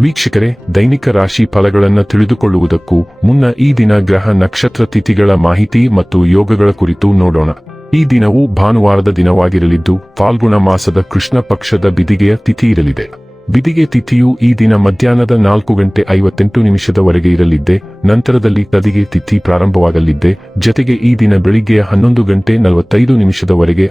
ವೀಕ್ಷಕರೇ, ದೈನಿಕ ರಾಶಿ ಫಲಗಳನ್ನು ತಿಳಿದುಕೊಳ್ಳುವುದಕ್ಕೂ ಮುನ್ನ ಈ ದಿನ ಗ್ರಹ ನಕ್ಷತ್ರ ತಿಥಿಗಳ ಮಾಹಿತಿ ಮತ್ತು ಯೋಗಗಳ ಕುರಿತು ನೋಡೋಣ. ಈ ದಿನವು ಭಾನುವಾರದ ದಿನವಾಗಿರಲಿದ್ದು, ಫಾಲ್ಗುಣ ಮಾಸದ ಕೃಷ್ಣ ಪಕ್ಷದ ಬಿದಿಗೆಯ ತಿಥಿ ಇರಲಿದೆ. ಬಿದಿಗೆ ತಿಥಿಯು ಈ ದಿನ ಮಧ್ಯಾಹ್ನದ ನಾಲ್ಕು ಗಂಟೆ ಐವತ್ತೆಂಟು ನಿಮಿಷದವರೆಗೆ ಇರಲಿದ್ದೆ, ನಂತರದಲ್ಲಿ ತದಿಗೆ ತಿಥಿ ಪ್ರಾರಂಭವಾಗಲಿದ್ದೆ, ಜತೆಗೆ ಈ ದಿನ ಬೆಳಿಗ್ಗೆಯ ಹನ್ನೊಂದು ಗಂಟೆ ನಲವತ್ತೈದು ನಿಮಿಷದವರೆಗೆ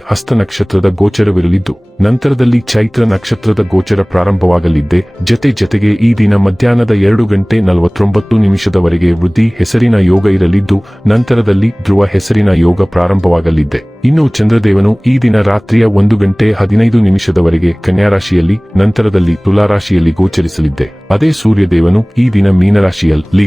ಹಸ್ತ ನಕ್ಷತ್ರದ ಗೋಚರವಿರಲಿದ್ದು, ನಂತರದಲ್ಲಿ ಚೈತ್ರ ನಕ್ಷತ್ರದ ಗೋಚರ ಪ್ರಾರಂಭವಾಗಲಿದ್ದೆ, ಜತೆ ಜತೆಗೆ ಈ ದಿನ ಮಧ್ಯಾಹ್ನದ ಎರಡು ಗಂಟೆ ನಲವತ್ತೊಂಬತ್ತು ನಿಮಿಷದವರೆಗೆ ವೃದ್ಧಿ ಹೆಸರಿನ ಯೋಗ ಇರಲಿದ್ದು, ನಂತರದಲ್ಲಿ ಧ್ರುವ ಹೆಸರಿನ ಯೋಗ ಪ್ರಾರಂಭವಾಗಲಿದ್ದೆ. ಇನ್ನು ಚಂದ್ರದೇವನು ಈ ದಿನ ರಾತ್ರಿಯ ಒಂದು ಗಂಟೆ ಹದಿನೈದು ನಿಮಿಷದವರೆಗೆ ಕನ್ಯಾರಾಶಿಯಲ್ಲಿ, ನಂತರದಲ್ಲಿ ತುಲಾರಾಶಿಯಲ್ಲಿ ಗೋಚರಿಸಲಿದ್ದೆ. ಅದೇ ಸೂರ್ಯದೇವನು ಈ ದಿನ ಮೀನರಾಶಿಯಲ್ಲಿ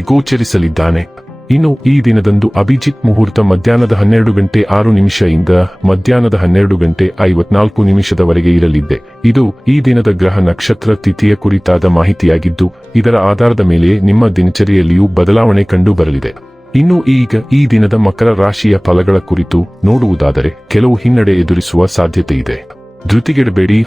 ಗೋಚರಿಸಲಿದ್ದಾನೆ. ಇನ್ನು ಈ ದಿನದಂದು ಅಭಿಜಿತ್ ಮುಹೂರ್ತ ಮಧ್ಯಾಹ್ನದ ಹನ್ನೆರಡು ಗಂಟೆ ಆರು ನಿಮಿಷದಿಂದ ಮಧ್ಯಾಹ್ನದ ಹನ್ನೆರಡು ಗಂಟೆ ಐವತ್ನಾಲ್ಕು ನಿಮಿಷದವರೆಗೆ ಇರಲಿದ್ದೆ. ಇದು ಈ ದಿನದ ಗ್ರಹ ನಕ್ಷತ್ರ ತಿಥಿಯ ಕುರಿತಾದ ಮಾಹಿತಿಯಾಗಿದ್ದು, ಇದರ ಆಧಾರದ ಮೇಲೆ ನಿಮ್ಮ ದಿನಚರಿಯಲ್ಲಿಯೂ ಬದಲಾವಣೆ ಕಂಡು ಬರಲಿದೆ ಇನ್ನು ಈಗ ಈ ದಿನದ ಮಕರ ರಾಶಿಯ ಫಲಗಳ ಕುರಿತು ನೋಡುವುದಾದರೆ ಕೆಲವು ಹಿನ್ನಡೆ ಎದುರಿಸುವ ಸಾಧ್ಯತೆ ಇದೆ. ಧೃತಿಗೆಡಬೇಡಿ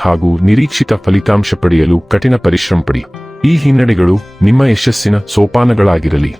ಹಾಗೂ ನಿರೀಕ್ಷಿತ ಫಲಿತಾಂಶ ಪಡೆಯಲು ಕಠಿಣ ಪರಿಶ್ರಮ ಪಡಿ. ಈ ಹಿನ್ನಡೆಗಳು ನಿಮ್ಮ ಯಶಸ್ಸಿನ ಸೋಪಾನಗಳಾಗಿರಲಿ.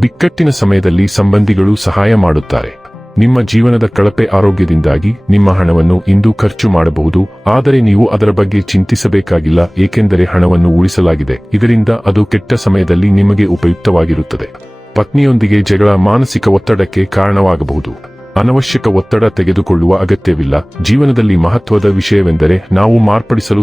ಬಿಕ್ಕಟ್ಟಿನ ಸಮಯದಲ್ಲಿ ಸಂಬಂಧಿಗಳು ಸಹಾಯ ಮಾಡುತ್ತಾರೆ. ನಿಮ್ಮ ಜೀವನದ ಕಳಪೆ ಆರೋಗ್ಯದಿಂದಾಗಿ ನಿಮ್ಮ ಹಣವನ್ನು ಇಂದು ಖರ್ಚು ಮಾಡಬಹುದು. ಆದರೆ ನೀವು ಅದರ ಬಗ್ಗೆ ಚಿಂತಿಸಬೇಕಾಗಿಲ್ಲ, ಏಕೆಂದರೆ ಹಣವನ್ನು ಉಳಿಸಲಾಗಿದೆ. ಇದರಿಂದ ಅದು ಕೆಟ್ಟ ಸಮಯದಲ್ಲಿ ನಿಮಗೆ ಉಪಯುಕ್ತವಾಗಿರುತ್ತದೆ. ಪತ್ನಿಯೊಂದಿಗೆ ಜಗಳ ಮಾನಸಿಕ ಒತ್ತಡಕ್ಕೆ ಕಾರಣವಾಗಬಹುದು. ಅನವಶ್ಯಕ ಒತ್ತಡ ತೆಗೆದುಕೊಳ್ಳುವ ಅಗತ್ಯವಿಲ್ಲ. ಜೀವನದಲ್ಲಿ ಮಹತ್ವದ ವಿಷಯವೆಂದರೆ ನಾವು ಮಾರ್ಪಡಿಸಲು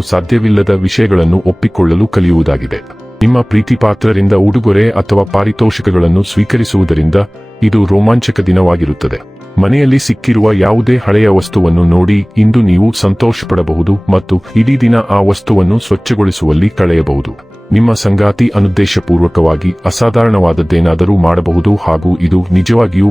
ಸಾಧ್ಯವಿಲ್ಲದ ವಿಷಯಗಳನ್ನು ಒಪ್ಪಿಕೊಳ್ಳಲು ಕಲಿಯುವುದಾಗಿದೆ. ನಿಮ್ಮ ಪ್ರೀತಿಪಾತ್ರರಿಂದ ಉಡುಗೊರೆ ಅಥವಾ ಪಾರಿತೋಷಕಗಳನ್ನು ಸ್ವೀಕರಿಸುವುದರಿಂದ ಇದು ರೋಮಾಂಚಕ ದಿನವಾಗಿರುತ್ತದೆ. ಮನೆಯಲ್ಲಿ ಸಿಕ್ಕಿರುವ ಯಾವುದೇ ಹಳೆಯ ವಸ್ತುವನ್ನು ನೋಡಿ ಇಂದು ನೀವು ಸಂತೋಷಪಡಬಹುದು ಮತ್ತು ಇಡೀ ದಿನ ಆ ವಸ್ತುವನ್ನು ಸ್ವಚ್ಛಗೊಳಿಸುವಲ್ಲಿ ಕಳೆಯಬಹುದು. ನಿಮ್ಮ ಸಂಗಾತಿ ಅನುದ್ದೇಶಪೂರ್ವಕವಾಗಿ ಅಸಾಧಾರಣವಾದದ್ದೇನಾದರೂ ಮಾಡಬಹುದು ಹಾಗೂ ಇದು ನಿಜವಾಗಿಯೂ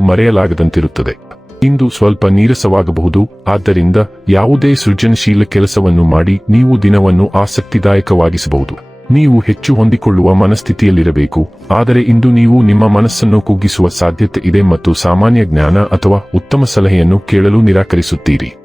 ಮರೆಯಲಾಗದಂತಿರುತ್ತದೆ. ಇಂದು ಸ್ವಲ್ಪ ನೀರಸವಾಗಬಹುದು, ಆದ್ದರಿಂದ ಯಾವುದೇ ಸೃಜನಶೀಲ ಕೆಲಸವನ್ನು ಮಾಡಿ ನೀವು ದಿನವನ್ನು ಆಸಕ್ತಿದಾಯಕವಾಗಿಸಬಹುದು. ನೀವು ಹೆಚ್ಚು ಹೊಂದಿಕೊಳ್ಳುವ ಮನಸ್ಥಿತಿಯಲ್ಲಿರಬೇಕು. ಆದರೆ ಇಂದು ನೀವು ನಿಮ್ಮ ಮನಸ್ಸನ್ನು ಕುಗ್ಗಿಸುವ ಸಾಧ್ಯತೆ ಇದೆ ಮತ್ತು ಸಾಮಾನ್ಯ ಜ್ಞಾನ ಅಥವಾ ಉತ್ತಮ ಸಲಹೆಯನ್ನು ಕೇಳಲು ನಿರಾಕರಿಸುತ್ತೀರಿ.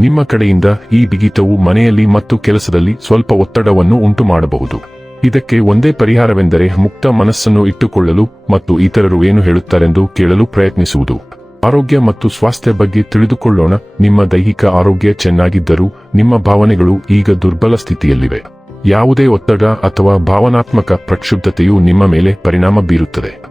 ನಿಮ್ಮ ಕಡೆಯಿಂದ ಈ ಬಿಗಿತವು ಮನೆಯಲ್ಲಿ ಮತ್ತು ಕೆಲಸದಲ್ಲಿ ಸ್ವಲ್ಪ ಒತ್ತಡವನ್ನು ಉಂಟು ಮಾಡಬಹುದು ಇದಕ್ಕೆ ಒಂದೇ ಪರಿಹಾರವೆಂದರೆ ಮುಕ್ತ ಮನಸ್ಸನ್ನು ಇಟ್ಟುಕೊಳ್ಳಲು ಮತ್ತು ಇತರರು ಏನು ಹೇಳುತ್ತಾರೆಂದು ಕೇಳಲು ಪ್ರಯತ್ನಿಸುವುದು. ಆರೋಗ್ಯ ಮತ್ತು ಸ್ವಾಸ್ಥ್ಯ ಬಗ್ಗೆ ತಿಳಿದುಕೊಳ್ಳೋಣ. ನಿಮ್ಮ ದೈಹಿಕ ಆರೋಗ್ಯ ಚೆನ್ನಾಗಿದ್ದರೂ ನಿಮ್ಮ ಭಾವನೆಗಳು ಈಗ ದುರ್ಬಲ ಸ್ಥಿತಿಯಲ್ಲಿವೆ. ಯಾವುದೇ ಒತ್ತಡ ಅಥವಾ ಭಾವನಾತ್ಮಕ ಪ್ರಕ್ಷುಬ್ಧತೆಯು ನಿಮ್ಮ ಮೇಲೆ ಪರಿಣಾಮ ಬೀರುತ್ತದೆ.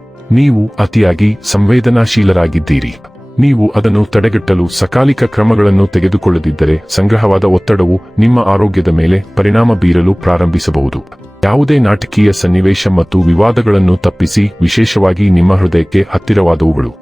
ನೀವು ಅತಿಯಾಗಿ ಸಂವೇದನಾಶೀಲರಾಗಿದ್ದೀರಿ. ನೀವು ಅದನ್ನು ತಡೆಗಟ್ಟಲು ಸಕಾಲಿಕ ಕ್ರಮಗಳನ್ನು ತೆಗೆದುಕೊಳ್ಳದಿದ್ದರೆ ಸಂಗ್ರಹವಾದ ಒತ್ತಡವು ನಿಮ್ಮ ಆರೋಗ್ಯದ ಮೇಲೆ ಪರಿಣಾಮ ಬೀರಲು ಪ್ರಾರಂಭಿಸಬಹುದು. ಯಾವುದೇ ನಾಟಕೀಯ ಸನ್ನಿವೇಶ ಮತ್ತು ವಿವಾದಗಳನ್ನು ತಪ್ಪಿಸಿ ವಿಶೇಷವಾಗಿ ನಿಮ್ಮ ಹೃದಯಕ್ಕೆ ಹತ್ತಿರವಾದವುಗಳು.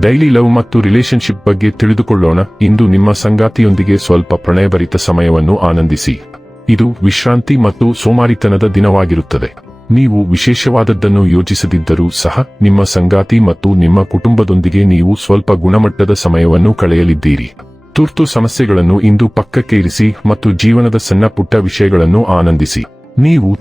ಡೈಲಿ ಲವ್ ಮತ್ತು ರಿಲೇಶನ್ಶಿಪ್ ಬಗ್ಗೆ ತಿಳಿದುಕೊಳ್ಳೋಣ. ಇಂದು ನಿಮ್ಮ ಸಂಗಾತಿಯೊಂದಿಗೆ ಸ್ವಲ್ಪ ಪ್ರಣಯಭರಿತ ಸಮಯವನ್ನು ಆನಂದಿಸಿ. ಇದು ವಿಶ್ರಾಂತಿ ಮತ್ತು ಸೋಮಾರಿತನದ ದಿನವಾಗಿರುತ್ತದೆ. ನೀವು ವಿಶೇಷವಾದದ್ದನ್ನು ಯೋಜಿಸದಿದ್ದರೂ ಸಹ, ನಿಮ್ಮ ಸಂಗಾತಿ ಮತ್ತು ನಿಮ್ಮ ಕುಟುಂಬದೊಂದಿಗೆ ನೀವು ಸ್ವಲ್ಪ ಗುಣಮಟ್ಟದ ಸಮಯವನ್ನು ಕಳೆಯಲಿದ್ದೀರಿ. ತುರ್ತು ಸಮಸ್ಯೆಗಳನ್ನು ಇಂದು ಪಕ್ಕಕ್ಕೆ ಇರಿಸಿ ಮತ್ತು ಜೀವನದ ಸಣ್ಣ ಪುಟ್ಟ ವಿಷಯಗಳನ್ನು ಆನಂದಿಸಿ. ನೀವು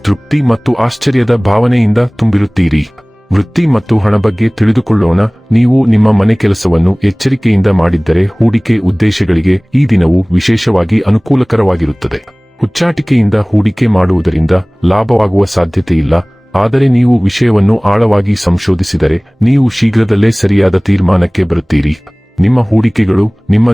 ತೃಪ್ತಿ ಮತ್ತು ಆಶ್ಚರ್ಯದ ಭಾವನೆಯಿಂದ ತುಂಬಿರುತ್ತೀರಿ. ವೃತ್ತಿ ಮತ್ತು ಹಣ ಬಗ್ಗೆ ತಿಳಿದುಕೊಳ್ಳೋಣ. ನೀವು ನಿಮ್ಮ ಮನೆ ಕೆಲಸವನ್ನು ಎಚ್ಚರಿಕೆಯಿಂದ ಮಾಡಿದ್ದರೆ, ಹೂಡಿಕೆ ಉದ್ದೇಶಗಳಿಗೆ ಈ ದಿನವು ವಿಶೇಷವಾಗಿ ಅನುಕೂಲಕರವಾಗಿರುತ್ತದೆ. ಹುಚ್ಚಾಟಿಕೆಯಿಂದ ಹೂಡಿಕೆ ಮಾಡುವುದರಿಂದ ಲಾಭವಾಗುವ ಸಾಧ್ಯತೆ ಇಲ್ಲ ಆದರೆ ನೀವು ವಿಷಯವನ್ನು ಆಳವಾಗಿ ಸಂಶೋಧಿಸಿದರೆ ನೀವು ಶೀಘ್ರದಲ್ಲೇ ಸರಿಯಾದ ತೀರ್ಮಾನಕ್ಕೆ ಬರುತ್ತೀರಿ. ನಿಮ್ಮ ಹೂಡಿಕೆಗಳು ನಿಮ್ಮ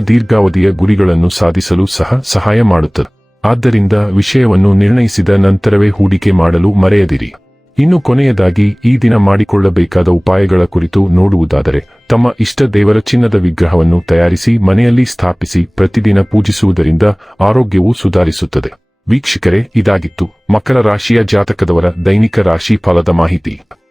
ದೀರ್ಘಾವಧಿಯ ಗುರಿಗಳನ್ನು ಸಾಧಿಸಲು ಸಹ ಸಹಾಯ ಮಾಡುತ್ತದೆ ಆದ್ದರಿಂದ ವಿಷಯವನ್ನು ನಿರ್ಣಯಿಸಿದ ನಂತರವೇ ಹೂಡಿಕೆ ಮಾಡಲು ಮರೆಯದಿರಿ. ಇನ್ನು ಕೊನೆಯದಾಗಿ ಈ ದಿನ ಮಾಡಿಕೊಳ್ಳಬೇಕಾದ ಉಪಾಯಗಳ ಕುರಿತು ನೋಡುವುದಾದರೆ, ತಮ್ಮ ಇಷ್ಟ ದೇವರ ಚಿನ್ನದ ವಿಗ್ರಹವನ್ನು ತಯಾರಿಸಿ ಮನೆಯಲ್ಲಿ ಸ್ಥಾಪಿಸಿ ಪ್ರತಿದಿನ ಪೂಜಿಸುವುದರಿಂದ ಆರೋಗ್ಯವು ಸುಧಾರಿಸುತ್ತದೆ. ವೀಕ್ಷಕರೇ, ಇದಾಗಿತ್ತು ಮಕರ ರಾಶಿಯ ಜಾತಕದವರ ದೈನಿಕ ರಾಶಿ ಫಲದ ಮಾಹಿತಿ.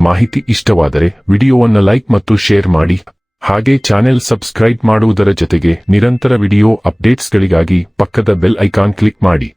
ಮಾಹಿತಿ ಇಷ್ಟವಾದರೆ ವಿಡಿಯೋವನ್ನು ಲೈಕ್ ಮತ್ತು ಶೇರ್ ಮಾಡಿ. ಹಾಗೆ ಚಾನೆಲ್ ಸಬ್ಸ್ಕ್ರೈಬ್ ಮಾಡುವುದರ ಜೊತೆಗೆ ನಿರಂತರ ವಿಡಿಯೋ ಅಪ್ಡೇಟ್ಸ್ಗಳಿಗಾಗಿ ಪಕ್ಕದ ಬೆಲ್ ಐಕಾನ್ ಕ್ಲಿಕ್ ಮಾಡಿ.